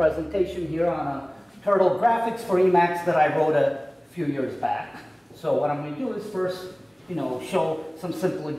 presentation here on a turtle graphics for Emacs that I wrote a few years back. So what I'm gonna do is first, you know, show some simple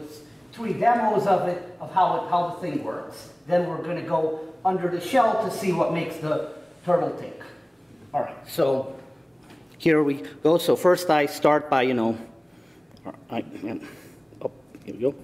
three demos of it, of how it, how the thing works. Then we're gonna go under the shell to see what makes the turtle tick. All right, so here we go. So first I start by, you know, I, oh, here we go.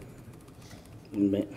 One minute.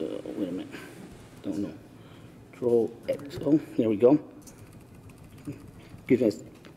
Uh, wait a minute. Don't know. Control X. Oh, there we go. Me.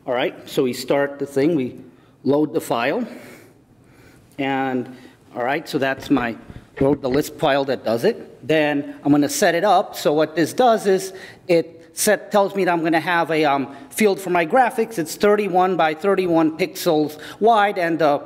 All right, so we start the thing. We load the file. And, all right, so that's my load the Lisp file that does it. Then I'm going to set it up. So what this does is it set, tells me that I'm going to have a um, field for my graphics. It's 31 by 31 pixels wide, and the,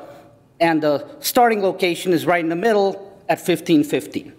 and the starting location is right in the middle at 1550.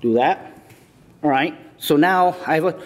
Do that. All right. So now I have a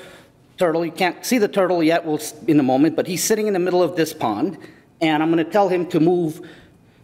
turtle. You can't see the turtle yet we'll, in a moment, but he's sitting in the middle of this pond, and I'm going to tell him to move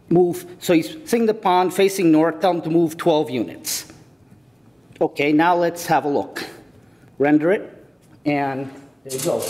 move, so he's seeing the pond facing north, tell him to move 12 units. Okay, now let's have a look. Render it, and there you go.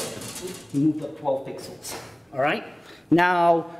He moved up 12 pixels. All right? Now,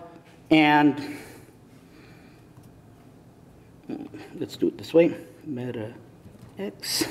and let's do it this way. Meta X.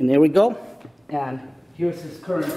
And there we go. And here's his current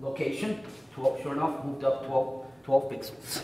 location. 12, sure enough, moved up 12, 12 pixels.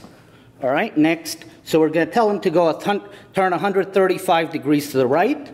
All right, next. So we're going to tell him to go turn 135 degrees to the right.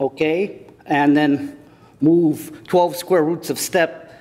Okay, and then move 12 square roots of step,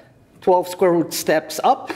12 square root steps up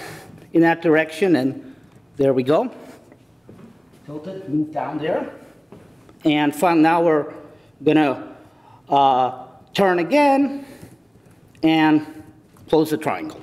in that direction, and there we go. Tilt it, move down there. And fun, now we're gonna uh, turn again, and close the triangle.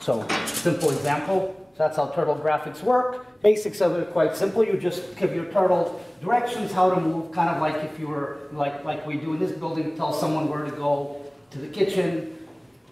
So simple example, so that's how turtle graphics work. Basics of it are quite simple. You just give your turtle directions how to move, kind of like if you were, like, like we do in this building, tell someone where to go to the kitchen,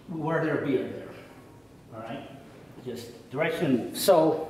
where their beer there. All right? Just direction. So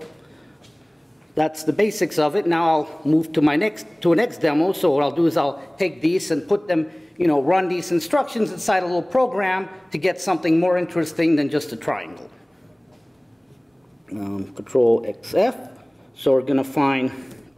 that's the basics of it. Now I'll move to my next, to a next demo. So what I'll do is I'll take these and put them you know, run these instructions inside a little program to get something more interesting than just a triangle. Um, control XF. So we're going to find,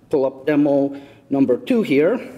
pull up demo number two here.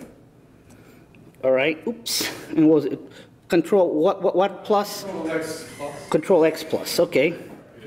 All right, oops. And was it control, what, what, what plus? Control X plus. Control X plus, okay.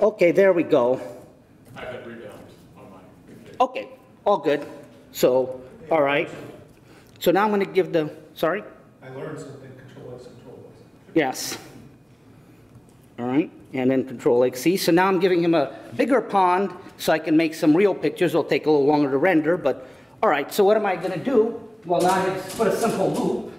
Okay, there we go. I had rebound on my computer. Okay, all good. So, all right. So now I'm going to give the, sorry? I learned something, control X, control Y. Yes. All right, and then control XC. So now I'm giving him a bigger pond so I can make some real pictures. It'll take a little longer to render, but all right, so what am I gonna do? Well, now I just put a simple loop.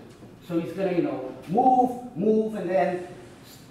So he's gonna, you know, move, move, and then,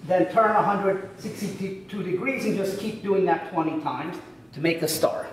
then turn 162 degrees and just keep doing that 20 times to make a star.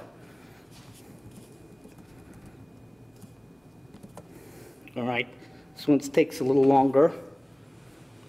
All right, this one takes a little longer.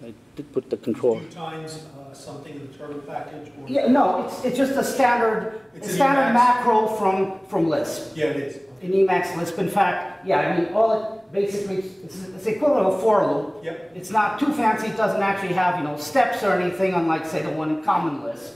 I did put the control. Two times uh, something in the turtle package? or- Yeah, no, it's, it's just a standard, It's an standard Emacs. macro from, from Lisp. Yeah, it is. In Emacs Lisp, in fact, yeah, I mean, all it, basically, it's, it's the equivalent of a for loop. Yep. It's not too fancy, it doesn't actually have, you know, steps or anything, unlike, say, the one in Common Lisp.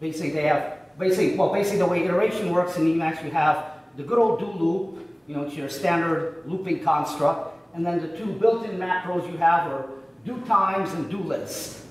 Basically, they have, basically, well, basically, the way iteration works in Emacs, you have the good old do loop, you know, it's your standard looping construct, and then the two built-in macros you have are dotimes and dolist.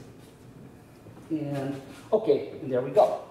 And, okay, and there we go.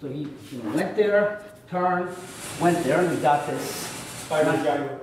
So he you know, went there, turned, went there, and we got this. Spider gyro.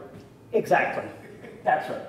Exactly, that's right.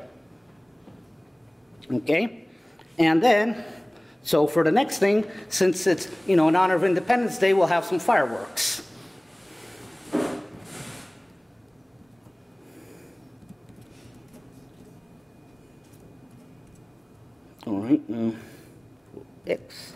Okay, and then, so for the next thing, since it's, you know, in honor of Independence Day, we'll have some fireworks. All right, now, X.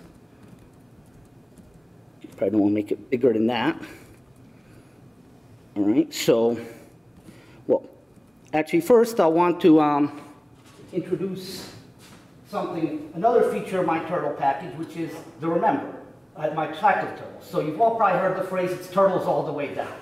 You probably don't want to make it bigger than that. All right, so, well, actually, first I want to um, introduce something, another feature of my turtle package, which is the remember. uh, my tractor turtles. So you've all probably heard the phrase, it's turtles all the way down.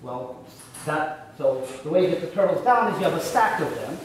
Well, that, so the way you get the turtles down is you have a stack of them.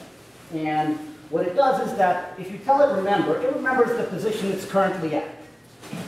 And what it does is that if you tell it remember, it remembers the position it's currently at.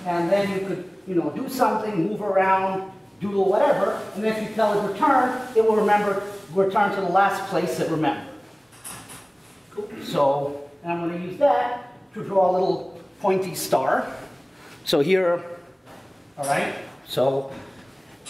And then you could, you know, do something, move around, doodle whatever, and then if you tell it return, it will remember, return to the last place it remembered. So, and I'm going to use that to draw a little pointy star. So here, all right, so,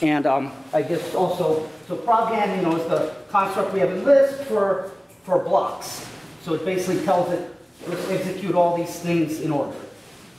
and um, I guess also, so progn, you know, is the construct we have in Lisp for, for blocks. So it basically tells it, let's execute all these things in order.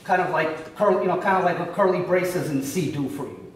Kind of like, curl, you know, kind of like what curly braces in C do for you.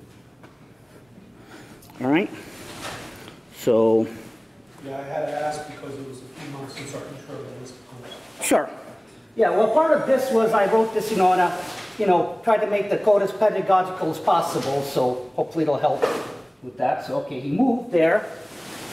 All right, so, Yeah, I had to ask because it was a few months since our control was. Sure. Yeah, well, part of this was I wrote this, you know, and I, you know, tried to make the code as pedagogical as possible, so hopefully it'll help with that. So, okay, he moved there.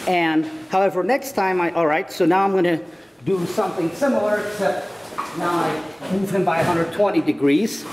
And however, next time I, all right, so now I'm going to do something similar, except now I move him by 120 degrees.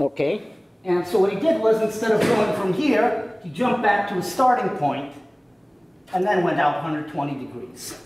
Okay, and so what he did was instead of going from here, he jumped back to his starting point and then went out 120 degrees.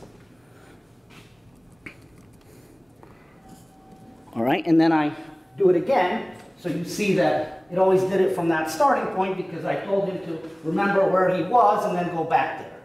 All right, and then I do it again, so you see that it always did it from that starting point because I told him to remember where he was and then go back there.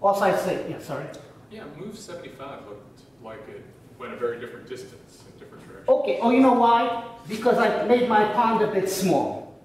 Also, I say, yeah, sorry. Yeah, move 75 looked like it went a very different distance in different directions. Okay, oh, you know why? Because I made my pond a bit small.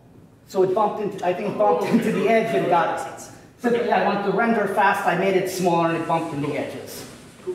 So it bumped into, I think it bumped oh, into the edge and got, simply I want to render fast, I made it smaller and it bumped into the edges.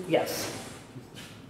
Yes.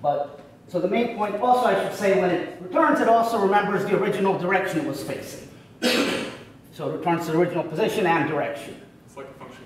But, so the main point, also I should say, when it returns, it also remembers the original direction it was facing. So it returns to the original position and direction. It's like a function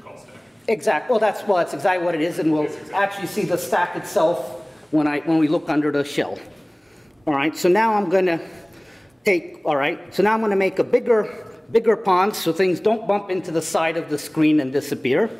call stack. Exact, well, that's, well, that's exactly what it is, and we'll actually see the stack itself when I, when we look under the shell. All right, so now I'm gonna take, all right, so now I'm gonna make a bigger, bigger pond so things don't bump into the side of the screen and disappear.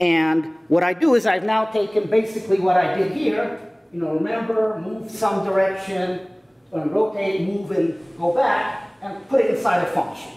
And what I do is I've now taken basically what I did here, you know, remember, move some direction, rotate, move, and go back, and put it inside a function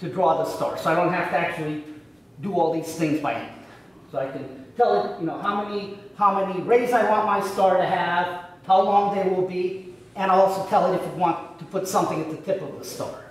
to draw the star. So I don't have to actually do all these things by hand. So I can tell it, you know, how many, how many rays I want my star to have, how long they will be, and I'll also tell it if it want to put something at the tip of the star.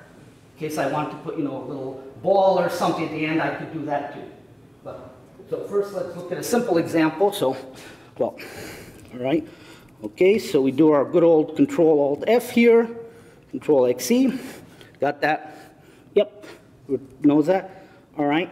In case I want to put, you know, a little ball or something at the end, I could do that too. But, so first let's look at a simple example. So, well, all right. Okay, so we do our good old Control Alt F here, Control XE. Got that? Yep, knows that. All right.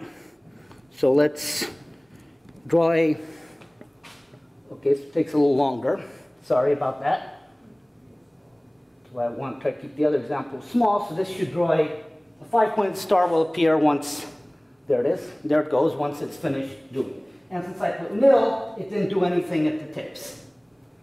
So let's draw a, okay, this takes a little longer. Sorry about that. So I want to keep the other example small, so this should draw a, a five-pointed star will appear once, there it is, there it goes, once it's finished doing. And since I put nil, it didn't do anything at the tips.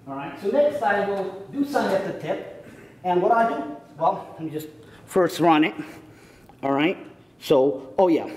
All right, so next I will do something at the tip, and what I do, well, let me just first run it. All right, so, oh yeah.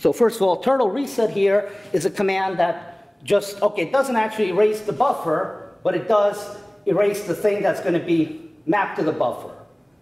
So first of all, turtle reset here is a command that just, okay, it doesn't actually erase the buffer, but it does erase the thing that's going to be mapped to the buffer.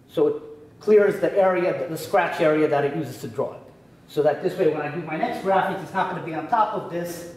So it clears the area, the scratch area that it uses to draw it. So that this way, when I do my next graphic, it's not going to be on top of this,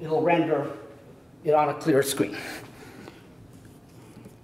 it'll render it on a clear screen.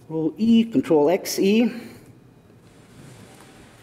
Control E, Control XE.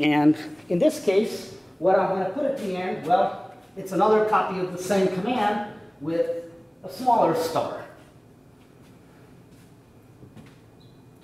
And in this case, what I'm going to put at the end, well, it's another copy of the same command with a smaller star.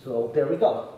So there we go.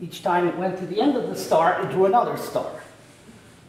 Each time it went to the end of the star, it drew another star.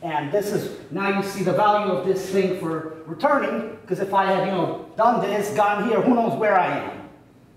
And this is, now you see the value of this thing for returning, because if I had, you know, done this, gone here, who knows where I am.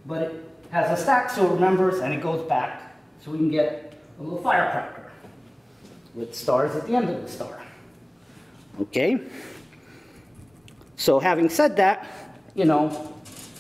But it has a stack, so it remembers, and it goes back, so we can get a little firecracker with stars at the end of the star. Okay? So having said that, you know,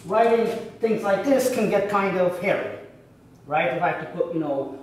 writing things like this can get kind of hairy, right? If I have to put, you know,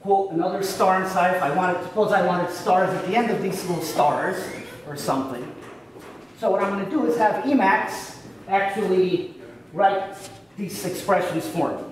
quote, another star inside, if I wanted, suppose I wanted stars at the end of these little stars or something. So what I'm going to do is have Emacs actually write these expressions for me.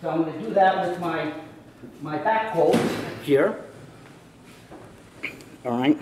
So I'm gonna do that with my, my back quote here. All right.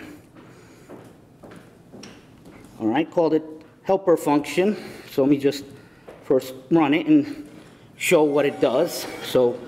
All right, called it helper function. So let me just first run it and show what it does. So,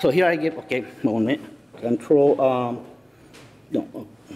so here I give, okay, moment, control, um, no,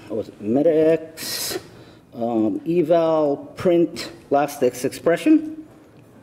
what was it, MetaX, um, eval, print, last S-expression.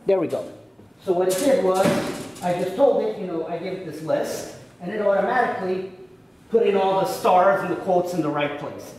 There we go. So what it did was, I just told it, you know, I gave it this list, and it automatically put in all the stars and the quotes in the right places.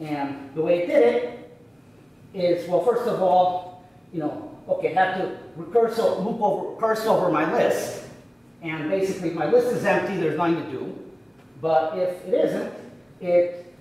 And the way it did it is, well, first of all, you know, okay, I have to recurse, o- loop over, recurse over my list, and basically if my list is empty, there's nothing to do. But if it isn't, it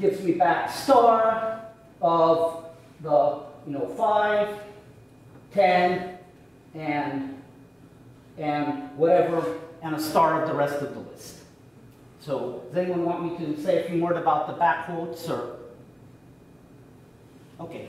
gives me back star of the, you know, five, 10, and, and whatever, and a star of the rest of the list. So, does anyone want me to say a few more about the back quotes, or? Okay,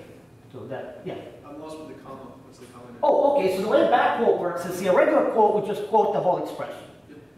so that, yeah. I'm lost with the comma, what's the comma? Oh, okay, so the way a back quote works is, see, a regular quote would just quote the whole expression.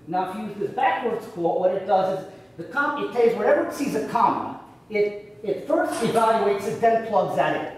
Now, if you use this backwards quote, what it does is, the com, it takes, wherever it sees a comma, it, it first evaluates it, then plugs that in.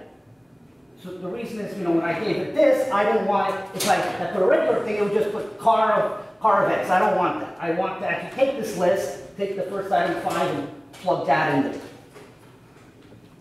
So the reason is, you know, when I gave it this, I didn't want, it- if I, I put a regular thing, it would just put car of, car of X. I don't want that. I want to actually take this list, take the first item five and plug that in there.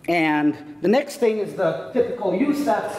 And the next thing is the typical use that,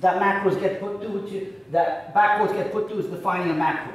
that macros get put to, that backwards get put to is defining a macro.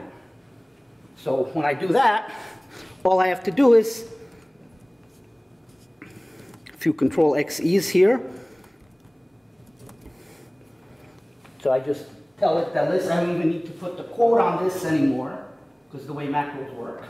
So when I do that, all I have to do is, a few control XEs here. So I just tell it that list, I don't even need to put the quote on this anymore, because the way macros work.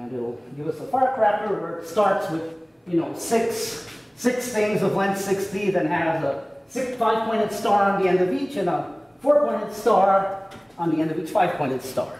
And it'll give us a firecracker where it starts with, you know, six, six things of length 60, then has a six five-pointed star on the end of each and a four-pointed star on the end of each five-pointed star.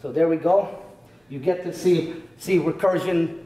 So there we go. You get to see, see recursion,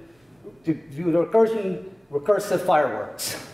to view the recursion, recursive fireworks.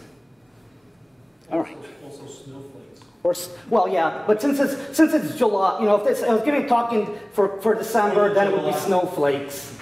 All right. Also snowflakes. Or, well, yeah, but since it's, since it's July, you know, if this, I was giving talking for, for December, then it would be snowflakes.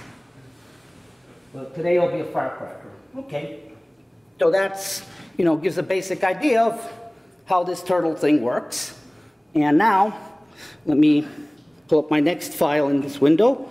But today it'll be a firecracker. Okay. So that's, you know, gives a basic idea of how this turtle thing works. And now, let me pull up my next file in this window.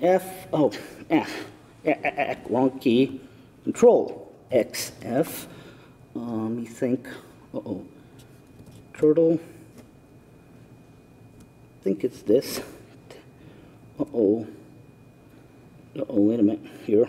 F, oh, F, eh, wrong key, Control X, F. Uh, let me think, uh-oh turtle. I think it's this. Uh-oh. Uh-oh, wait a minute, here.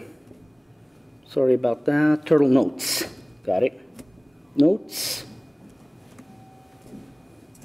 Sorry about that. Turtle notes. Got it. Notes.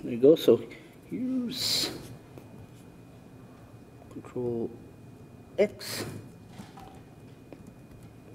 There you go. So here's Control X.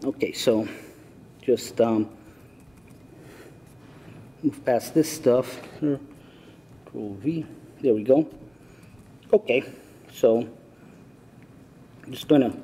Okay, so just um, move past this stuff. Here. Control V. There we go. Okay, so I'm just going to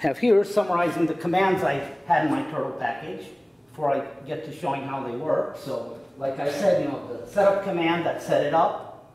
have here summarizing the commands I had in my turtle package before I get to showing how they work. So, like I said, you know, the setup command that set it up.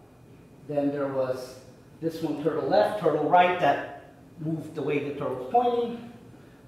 Then there was this one, turtle left, turtle right, that moved the way the turtle's pointing.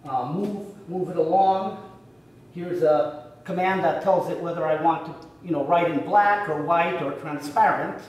Uh, move, move it along. Here's a command that tells it whether I want to, you know, write in black or white or transparent.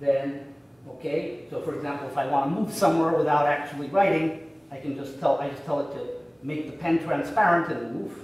Then, okay, so for example, if I want to move somewhere without actually writing, I can just tell, I just tell it to make the pen transparent and move.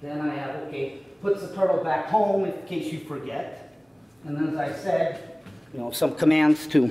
Then I have, okay, puts the turtle back home in case you forget. And then as I said, you know, some commands to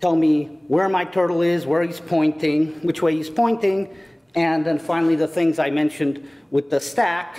tell me where my turtle is, where he's pointing, which way he's pointing, and then finally the things I mentioned with the stack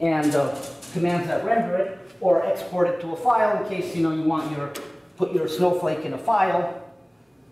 and the commands that render it or export it to a file in case you know you want your put your snowflake in a file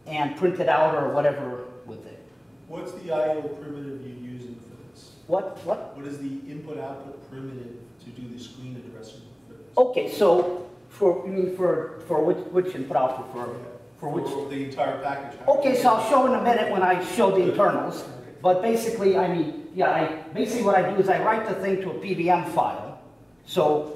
and print it out or whatever with it. What's the IO primitive you're using for this? What what? What is the input-output primitive to do the screen addressing for this? Okay, so for you mean for for which which input output for for which For the entire package? Okay, so I'll show in a minute when I show the internals. But basically, I mean, yeah, I basically what I do is I write the thing to a PBM file. So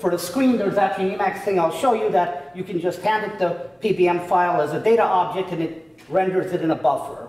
for the screen, there's actually an Emacs thing I'll show you that you can just hand it the PBM file as a data object and it renders it in a buffer.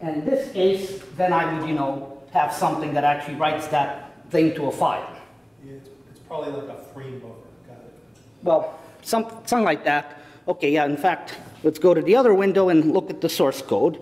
And in this case, then I would, you know, have something that actually writes that thing to a file. Yeah, it's, it's probably like a frame buffer, got it. Well, some, something like that. Okay, yeah, in fact, let's go to the other window and look at the source code.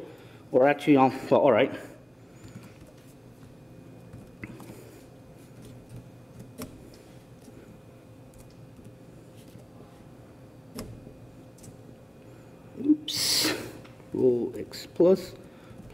Or actually, well, all right. Oops. Rule X plus,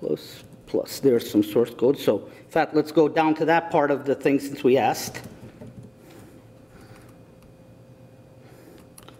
plus, plus. There's some source code. So, in fact, let's go down to that part of the thing since we asked.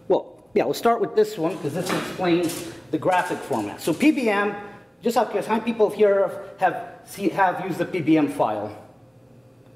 Well, yeah, we'll start with this one because this explains the graphic format. So PBM, just out curiosity, how many people here have, see, have used the PBM file?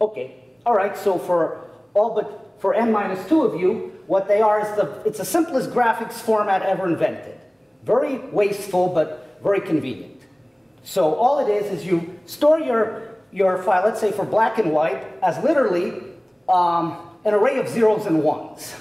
Okay, all right, so for all but, for n minus two of you, what they are is the, it's the simplest graphics format ever invented. Very wasteful, but very convenient. So all it is, is you store your, your file, let's say for black and white, as literally um, an array of zeros and ones.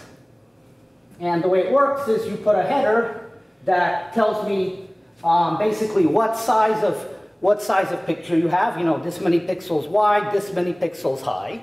And the way it works is you put a header that tells me um, basically what size of what size of picture you have. You know, this many pixels wide, this many pixels high.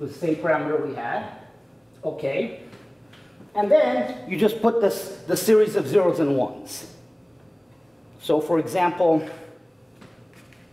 The same parameter we had. Okay. And then you just put this the series of zeros and ones. So for example,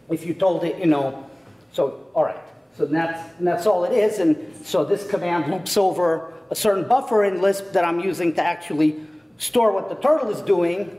if you told it, you know, so all right. So that's, that's all it is. And so this command loops over a certain buffer in Lisp that I'm using to actually store what the turtle is doing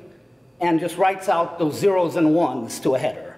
and just writes out those zeros and ones to a header.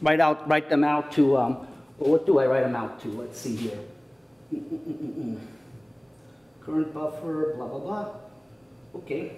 Write, out, write them out to, um, well, what do I write them out to? Let's see here. Mm, mm, mm, Current buffer, blah, blah, blah. Okay.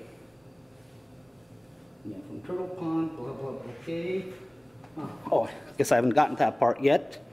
Yeah, from turtle pond, blah, blah, okay. Oh, I guess I haven't gotten to that part yet.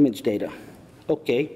image data. Okay,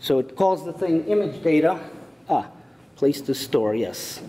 so it calls the thing image data. Ah, place to store, yes.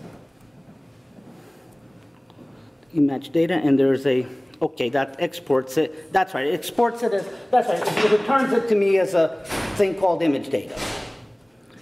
Image data, and there's a, okay, that exports it. That's right, it exports it as, that's right, it returns it to me as a thing called image data.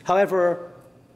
However,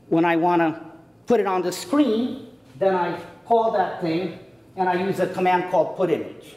when I want to put it on the screen, then I call that thing, and I use a command called put image.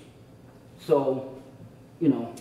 So, you know,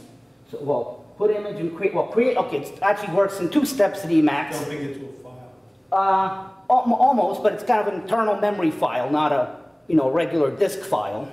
so, well, put image and create, well, create, okay, it actually works in two steps at Emacs. Dumping it to a file. Uh, almost, but it's kind of an internal memory file, not a, you know, regular disk file.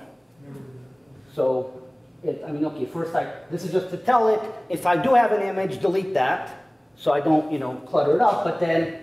So, it, I mean, okay, first I, this is just to tell it, if I do have an image, delete that, so I don't, you know, clutter it up, but then,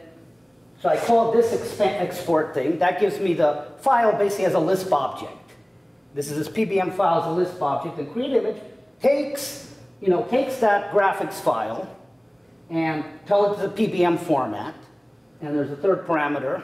so I call this export thing, that gives me the file basically as a Lisp object. This is this PBM file as a Lisp object, and create image takes you know, takes that graphics file and tell it to the PBM format. And there's a third parameter,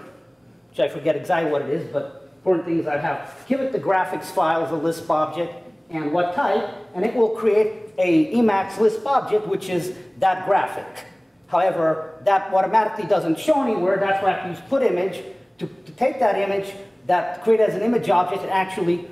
which I forget exactly what it is, but important things I have. Give it the graphics file as a Lisp object and what type, and it will create a Emacs Lisp object, which is that graphic. However, that automatically doesn't show anywhere. That's why I have to use put image to, to take that image that create as an image object and actually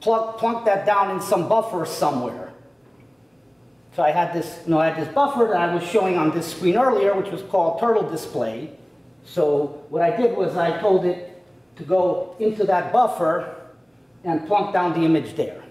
plunk that down in some buffer somewhere. So I had this, you know, I had this buffer that I was showing on this screen earlier, which was called turtle display. So what I did was I told it to go into that buffer and plunk down the image there.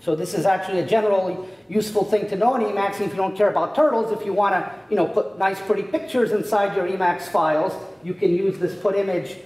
So this is actually a generally useful thing to know in Emacs if you don't care about turtles. If you want to, you know, put nice pretty pictures inside your Emacs files, you can use this put image,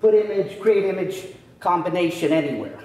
put image, create image combination anywhere.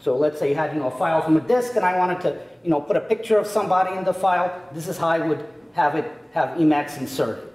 So let's say you had, you know, a file from a disk and I wanted to, you know, put a picture of somebody in the file. This is how I would have it, have Emacs inserted.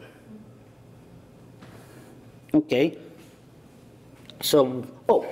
Okay. So, oh,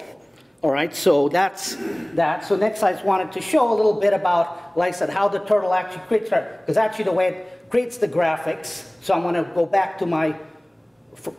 all right, so that's that. So next I just wanted to show a little bit about, like I said, how the turtle actually creates, because actually the way it creates the graphics. So I'm going to go back to my,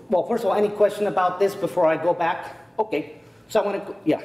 well, first of all, any question about this before I go back? Okay, so going to, yeah.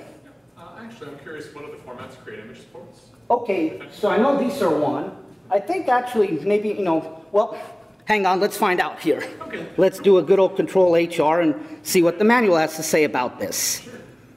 Uh, actually, I'm curious, what are the formats Create Image supports? Okay, so I know these are one. I think actually maybe, you know, well, hang on, let's find out here. Okay. Let's do a good old control HR and see what the manual has to say about this.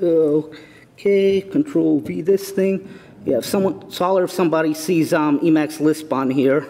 Okay, Control V this thing. Yeah, if someone, Solar, if somebody sees um, Emacs Lisp on here.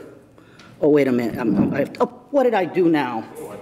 Oh, wait a minute. I'm- I'm- I have- Oh, what did I do now? Oh,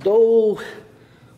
don't know.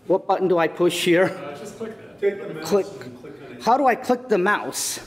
What button do I push here? Uh, just click that. Take the mouse Click. and click on it. How do I click the mouse?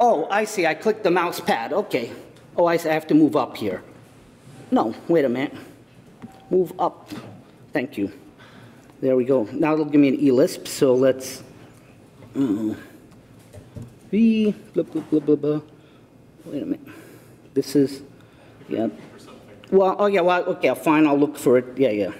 Oh, I see, I clicked the mouse pad, okay. Oh, I have to move up here. No, wait a minute. Move up, thank you. There we go. Now it'll give me an E-Lisp, so let's, mm, V, blah, blah, blah, blah, blah. Wait a minute. This is, yeah. Well, oh, yeah, well, okay, fine, I'll look for it, yeah, yeah.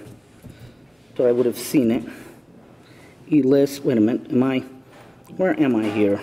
So I would have seen it. E-Lisp, wait a minute, am I, where am I here?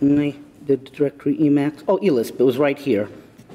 Am I, the directory Emacs, oh, E-Lisp, it was right here,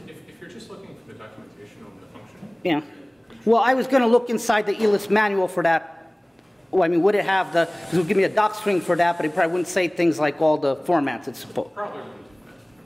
If, if you're just looking for the documentation on the function, yeah. Well, I was gonna look inside the E-Lisp manual for that, well, I mean, would it have the, it would give me a doc string for that, but it probably wouldn't say things like all the formats it's supposed. probably wouldn't.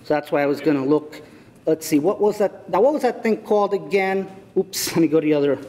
So that's why I was gonna look, let's see, what was that, now what was that thing called again? Oops, let me go to the other,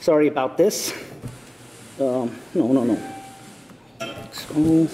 sorry about this. Um, no, no, no. So,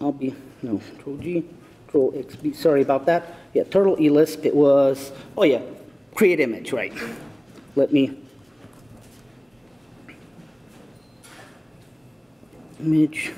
I'll be, no, Control G, Control XB, sorry about that. Yeah, Turtle eLisp, it was, oh yeah, create image, right. Let me. Image,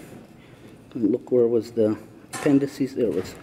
look where was the appendices, there was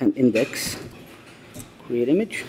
an index. Create image.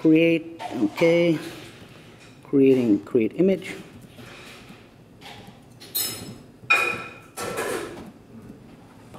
Create, okay. Creating, create image.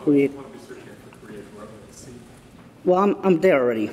See. well, I'm, I'm there already.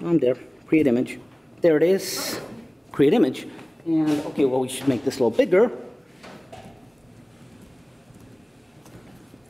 I'm there. Create image. There it is. Create image. And, okay, well, we should make this a little bigger.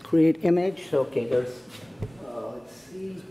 Create image, So, okay, there's, uh, let's see.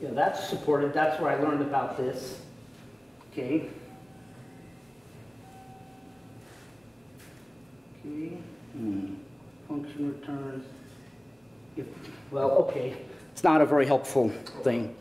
Yeah, that's supported, that's where I learned about this. Okay. Okay, hmm, function returns. If, well, okay, it's not a very helpful thing.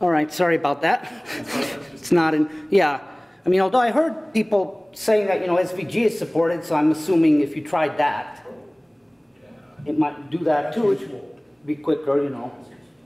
All right, sorry about that. It's not in, yeah. I mean, although I heard people saying that, you know, SVG is supported, so I'm assuming if you tried that, it might do that too, which will be quicker, you know.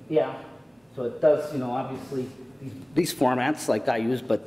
Yeah, so it does, you know, obviously, these- these formats like I use, but,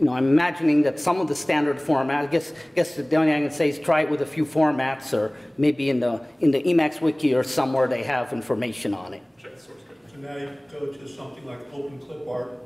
you know, I'm imagining that some of the standard format, I guess, guess the only thing I can say is try it with a few formats, or maybe in the, in the Emacs wiki or somewhere they have information on it. Check the. So now you go to something like Open Clip Art,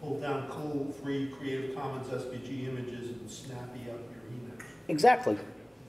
pull down cool, free, Creative Commons SVG images and snappy up your email. Exactly.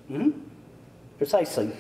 hmm Precisely.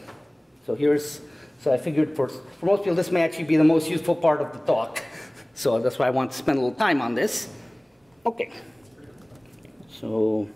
So here's, so I figured for, for most people, this may actually be the most useful part of the talk. So that's why I want to spend a little time on this. Okay. So.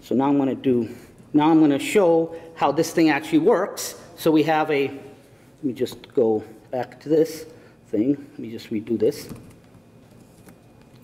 So now I'm going to do, now I'm going to show how this thing actually works. So we have a, let me just go back to this thing. Let me just redo this.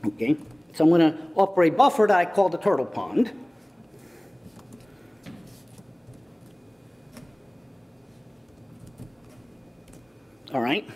Okay, so I'm going to operate a buffer that I call the turtle pond. All right,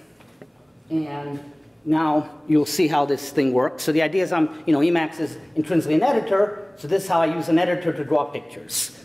and now you'll see how this thing works. So the idea is I'm, you know, Emacs is intrinsically an editor, so this is how I use an editor to draw pictures.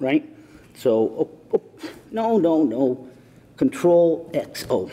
Right? So, oh, oh, no, no, no, Control X, oh.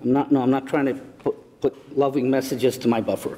I'm not, no, I'm not trying to put, put loving messages to my buffer.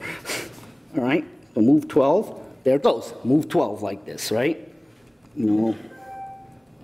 All right, so move 12, there it goes, move 12 like this, right? No,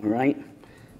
all right.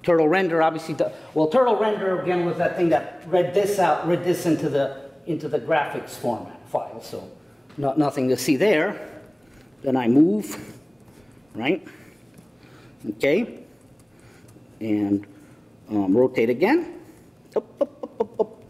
Turtle render obviously, do- well, turtle render again was that thing that read this out, read this into the, into the graphics format file, so not, nothing to see there. Then I move, right? Okay, and um, rotate again. Up, up, up.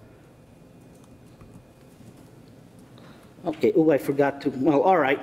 Okay, oh, I forgot to, well, all right.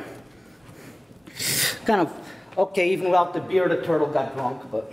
Kind of, okay, even without the beer, the turtle got drunk, but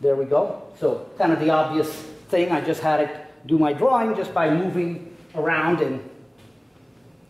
there we go. So kind of the obvious thing, I just had it do my drawing just by moving around and,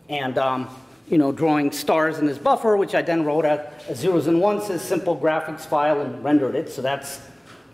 and um, you know, drawing stars in this buffer, which I then wrote out zeros and ones as simple graphics file and rendered it. So that's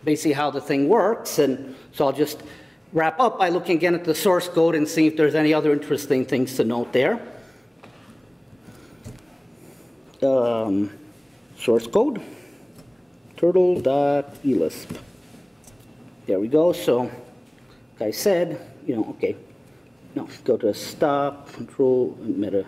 basically how the thing works. And so I'll just wrap up by looking again at the source code and see if there's any other interesting things to note there. Um, source code, turtle.elisp. There we go. So, like I said, you know, okay. No, go to stop, control, meta,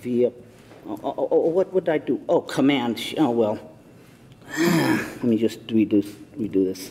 V up. Oh, oh, oh, what would I do? Oh, command. Oh, well. Let me just redo, redo this.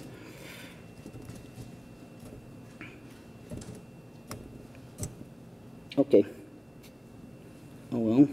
Okay. Oh, well.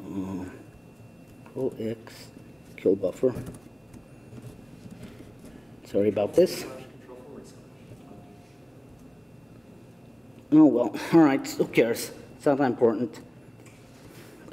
Uh, control X, kill buffer. Sorry about this. Oh, well, all right, who cares? It's not that important.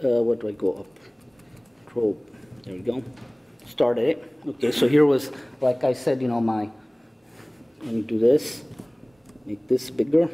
Uh, what do I go up? Control, there we go. Started it. Okay, so here was, like I said, you know, my, let me do this. Make this bigger.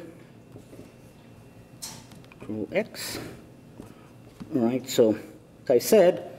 Control X. All right, so, like I said,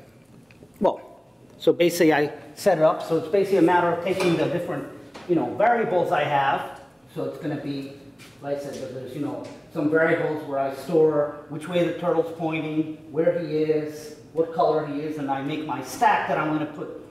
so basically I set it up, so it's basically a matter of taking the different, you know, variables I have. So it's gonna be, like I said, there's, you know, some variables where I store which way the turtle's pointing, where he is, what color he is, and I make my stack that I'm gonna put,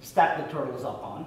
stack the turtles up on.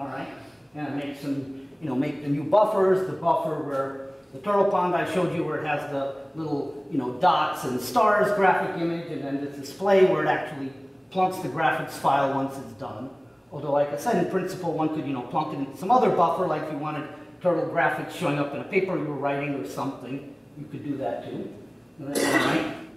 All right, and I make some, you know, make the new buffers, the buffer where the turtle pond I showed you where it has the little, you know, dots and stars graphic image, and then the display where it actually plunks the graphics file once it's done. Although, like I said, in principle, one could, you know, plunk it in some other buffer, like if you wanted turtle graphics showing up in a paper you were writing or something, you could do that too. And then,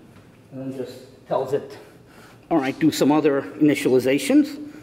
and then just tells it, all right, do some other initializations.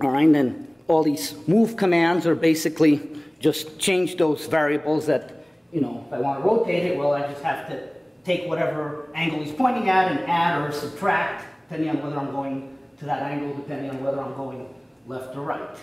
All right, and then all these move commands are basically just change those variables that, you know, if I want to rotate it, well, I just have to take whatever angle he's pointing at and add or subtract, depending on whether I'm going to that angle, depending on whether I'm going left or right.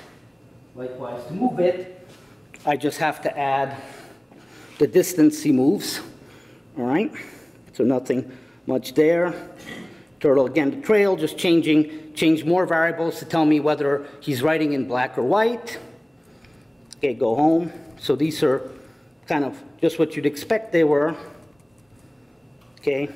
Likewise, to move it, I just have to add the distance he moves, all right? So nothing much there. Turtle, again, the trail, just changing, change more variables to tell me whether he's writing in black or white. Okay, go home. So these are kind of just what you'd expect they were. Okay,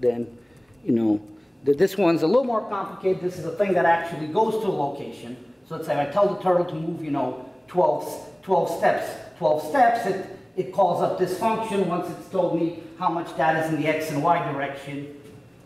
then, you know, th- this one's a little more complicated. This is a thing that actually goes to a location. So let's say I tell the turtle to move, you know, 12, 12 steps. 12 steps, it, it calls up this function once it's told me how much data is in the x and y direction.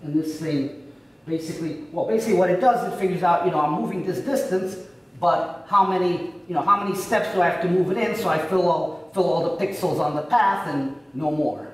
And this thing basically, well, basically what it does, it figures out, you know, I'm moving this distance, but how many, you know, how many steps do I have to move it in so I fill all, fill all the pixels on the path and no more.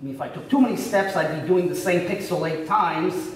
I mean, if I took too many steps, I'd be doing the same pixel eight times.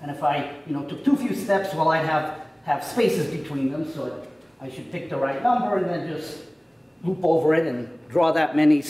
And if I, you know, took too few steps, well, I'd have, have spaces between them, so I should pick the right number and then just loop over it and draw that many,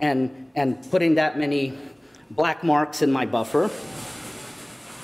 and, and put in that many black marks in my buffer.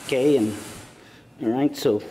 Okay, and, all right, so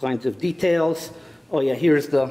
kinds of details. Oh yeah, here's the,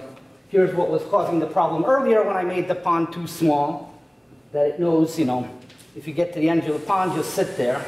here's what was causing the problem earlier when I made the pond too small, that it knows, you know, if you get to the end of the pond, you'll sit there.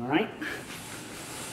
All right?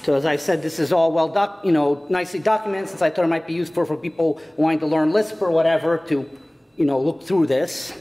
So as I said, this is all well doc, you know, nicely documented, since I thought it might be useful for people wanting to learn Lisp or whatever to, you know, look through this.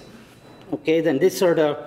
Okay, then these are the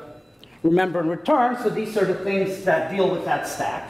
remember and return, so these are the things that deal with that stack.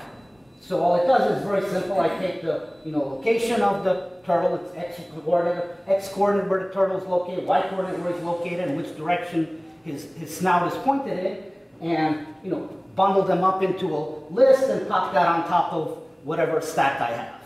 So all it does is very simple. I take the, you know, location of the turtle, its x coordinate, x coordinate where the turtle is located, y coordinate where it's located, and which direction his, his snout is pointed in, and, you know, bundle them up into a list and pop that on top of whatever stack I have.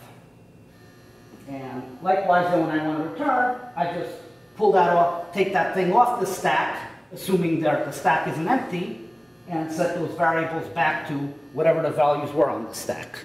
And likewise, then when I want to return, I just pull that off, take that thing off the stack, assuming that the stack isn't empty, and set those variables back to whatever the values were on the stack.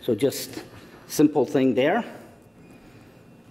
So just simple thing there.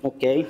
Okay.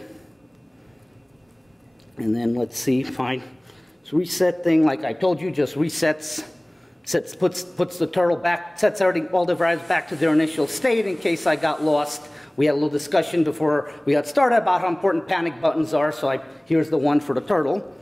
And then let's see, fine. Reset thing, like I told you, just resets, sets, puts, puts the turtle back, sets everything, all the variables back to their initial state in case I got lost. We had a little discussion before we got started about how important panic buttons are, so I, here's the one for the turtle.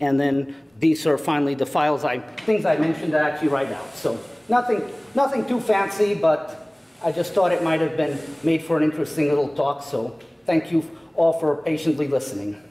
And then these are finally the files I, things I mentioned that I actually write out. So nothing, nothing too fancy, but I just thought it might have been made for an interesting little talk, so thank you all for patiently listening.